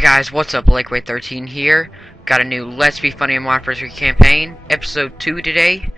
Guys, what's up? Lakeway13 here. Got a new Let's Be Funny in Modern Warfare campaign, episode 2 today.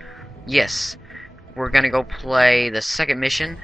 Yes, we're gonna go play the second mission.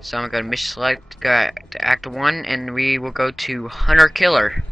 So I'm gonna go to mission select, go to act 1, and we will go to Hunter Killer.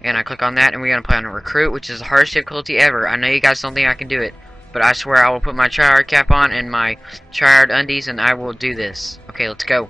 And I click on that, and we're gonna play on a recruit, which is the hardest difficulty ever. I know you guys don't think I can do it, but I swear I will put my tryhard cap on and my tryhard undies, and I will do this. Okay, let's go.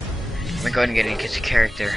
I'm gonna go ahead and get into character.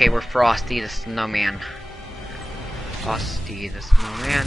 Okay, we're Frosty the Snowman. Frosty the Snowman.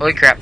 Holy crap.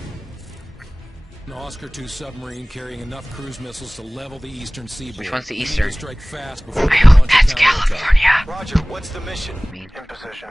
An Oscar II submarine carrying enough cruise missiles to level the eastern seaboard. Which one's the We need to eastern? strike fast before I hope that's counterattack. California. Roger, what's the mission? Mean. In position.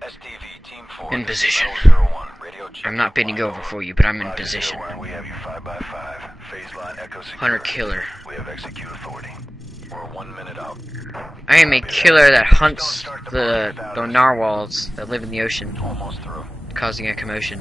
SDV Team 4. In position. 01, radio check I'm not bending over for you, but I'm in Roger, position. We have you 5 by 5 Phase line echo secure. Hunter Killer. We have execute authority. We're one minute out. I am a killer that hunts the, the narwhals that live in the ocean, Almost through. causing a commotion.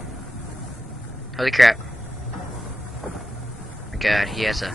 Holy crap. God, he has a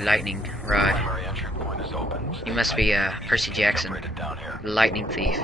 lightning rod. Primary entry point is open. You must be, uh, Percy Jackson. Separated down here. Lightning thief.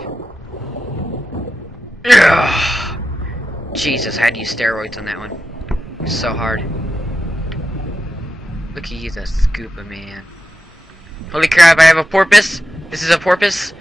Ugh. Jesus, I had to use steroids on that one. So hard. Look at you, the scuba man. Holy crap, I have a porpoise. This is a porpoise.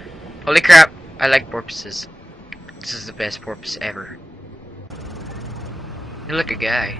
Holy crap, I like porpoises. This is the best porpoise ever. Hey, look, a guy.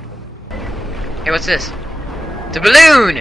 Hey, what's this? It's a balloon!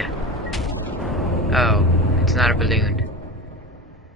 Oh, it's not a balloon.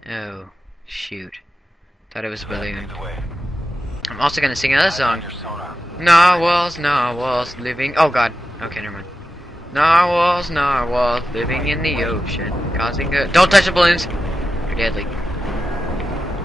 Oh, shoot. Thought it was a balloon. The. I'm also gonna sing another song. on your sonar. Narwhals, narwhals, living. Oh god. Okay, never mind. Narwhals, narwhals, living in the ocean, causing a. Don't touch the balloons. They're deadly.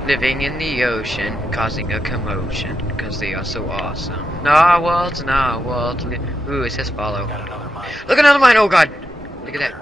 Living in the ocean, causing a commotion, because they are so awesome. Narwhals, narwhals. Li- Ooh, it says follow. Another. Look another mine. Oh god. Look at that.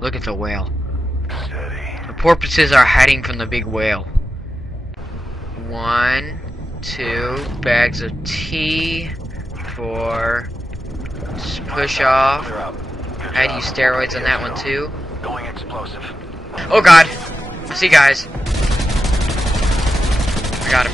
Look at the whale. The porpoises are hiding from the big whale. One, two bags of tea for s- push off. Clear out. Good I had job. used steroids on that one too. Going explosive. Oh god! See guys. I got him.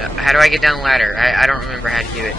Uh, How do I get down the ladder? I, I don't remember how to do it.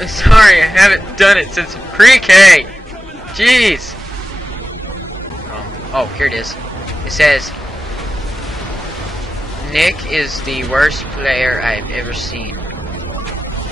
I'm sorry, I haven't done it since pre-K. Jeez. Oh, oh, here it is. It says, Nick is the worst player I've ever seen.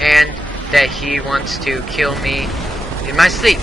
And that he wants to kill me in my sleep.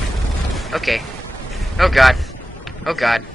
Okay. Oh god. Oh god.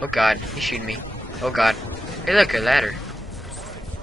Oh god. He's shooting me. Oh god. Hey look, a ladder.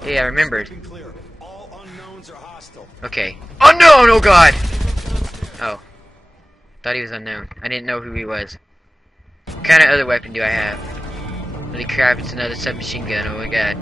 Hey, I remembered. Okay. Unknown! Oh god! Oh. Thought he was unknown. I didn't know who he was. What kind of other weapon do I have? Holy crap, it's another submachine gun. Oh my god.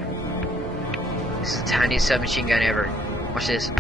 This is the tiniest submachine gun ever. Watch this.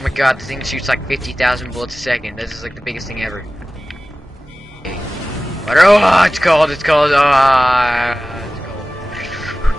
Oh my god, the thing shoots like 50,000 bullets a second. This is like the biggest thing ever. What? Oh, it's cold, it's cold. Oh, it's cold.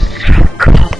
So cold.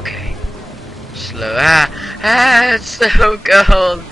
Okay. Slow. Ah, ah, it's so cold.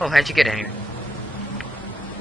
Oh, how'd you get in here?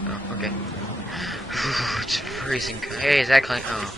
Oh, okay. it's freezing. Hey, is that clean? Oh.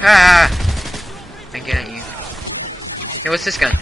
Ah! I get you. Hey, what's this gun?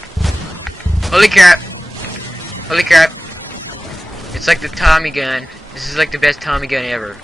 Holy crap! Holy crap! It's like the Tommy gun. This is like the best Tommy gun ever.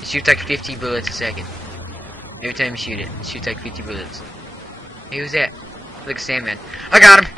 It shoots like 50 bullets a second. Every time you shoot it, it shoots like 50 bullets. Hey, who's that? Look, Sandman. I got him!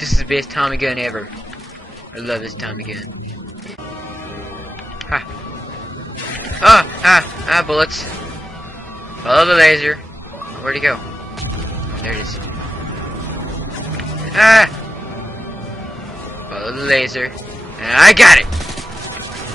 This is the best Tommy gun ever. I love this Tommy gun. Ha. Ah, ah, ah, bullets. Follow the laser. Where'd he go? There it is. Ah! Follow the laser. And I got it!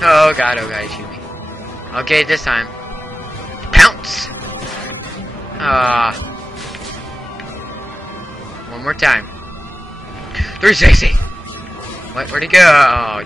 Oh god, oh god, he shoot me. It this time. Pounce! Ah. One more time. 360! What, where'd he go? Oh,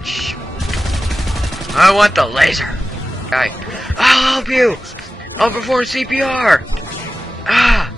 I want the laser! Guy. I'll help you! I'll perform CPR! Ah!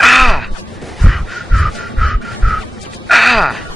Ah! Ah!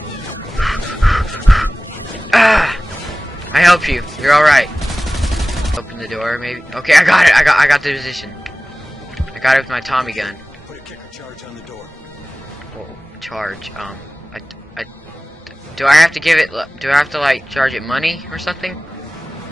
Ah! I help you. You're alright. Open the door, maybe. Okay, I got it. I got I got the position. I got it with my Tommy gun. Put a kicker charge on the door. Whoa, charge. Um, I, I, do I have to give it? Do I have to like charge it money or something?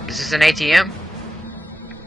Is this an ATM?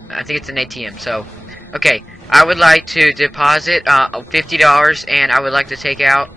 I think it's an ATM. So, okay. I would like to deposit uh, fifty dollars, and I would like to take out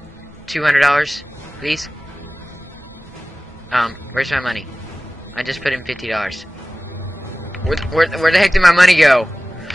two hundred dollars, please. Um, where's my money? I just put in fifty dollars. Where, where, where the heck did my money go?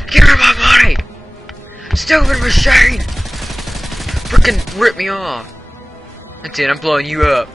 Give me my money! Stupid machine! Freaking rip me off! That's it, I'm blowing you up.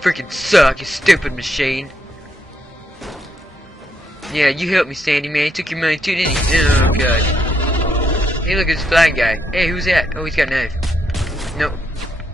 Freaking suck, you stupid machine. Yeah, you helped me, Sandy, man. You took your money too, didn't he? Oh, God. Hey, look, it's a flying guy. Hey, who's that? Oh, he's got a knife. No.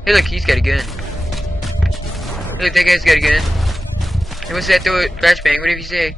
Hey, look, he's got a gun. Hey, look, that guy's got a gun. Hey, what's that? Throw it. Flashbang, whatever you say.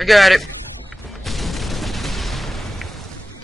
I got it.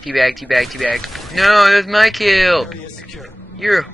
Teabag, teabag, teabag. No, that's my kill. You're,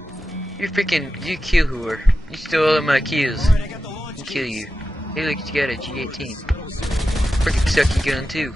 you're freaking, you kill whore. You stole all of my kills. I got the launch Kill you. Hey, look, you got a G18. Freaking sucky gun too.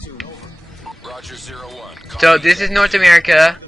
Roger, zero one. So this is North America.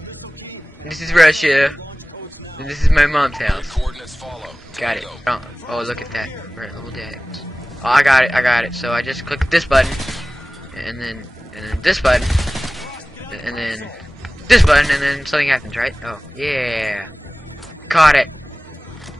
This is Russia. And this is my mom's house. Got it. Oh, oh look at that. Right, little dad. Oh, I got it. I got it. So I just click this button, and then and then this button, and then this button, and then something happens, right? Oh, yeah. Caught it.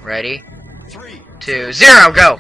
Ready? Three, two, zero, go.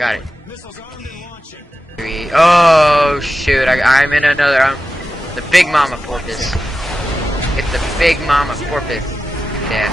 Got it. Missiles armed and launching. Three. Oh shoot! I, I'm in another. I'm the big mama porpoise. It's the big mama porpoise. Yeah.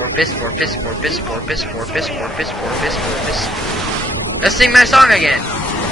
Porpoise, porpoise, porpoise, porpoise, porpoise, porpoise, porpoise, porpoise. Let's sing my song again.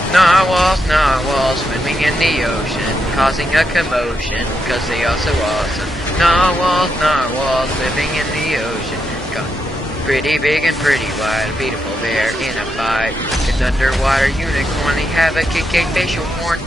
Narwhals, narwhals, swimming in the ocean, causing a commotion, cause they are so awesome. Narwhals, narwhals, living in the ocean, pretty big and pretty wide, a beautiful bear in a fight. It's underwater unicorn, they have a kick facial horn.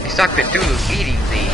They stalk Cthulhu eating the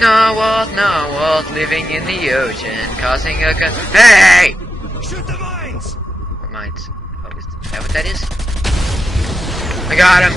narwhals, narwhals, living in the ocean, causing a con- Hey! Shoot the mines! What mines? Oh, is that what that is? I got him!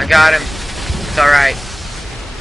I got him. It's alright.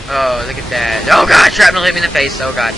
Oh, look at that. Oh god, shrapnel hit me in the face. Oh god.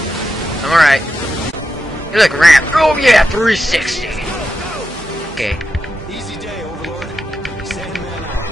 I'm alright. You look ramp. Oh yeah, 360. Okay. Easy day, Overlord.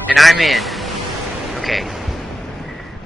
And I'm in. Okay.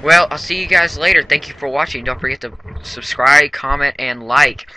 Well, I'll see you guys later. Thank you for watching. Don't forget to subscribe, comment, and like.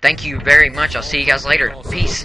Thank you very much. I'll see you guys later. Peace.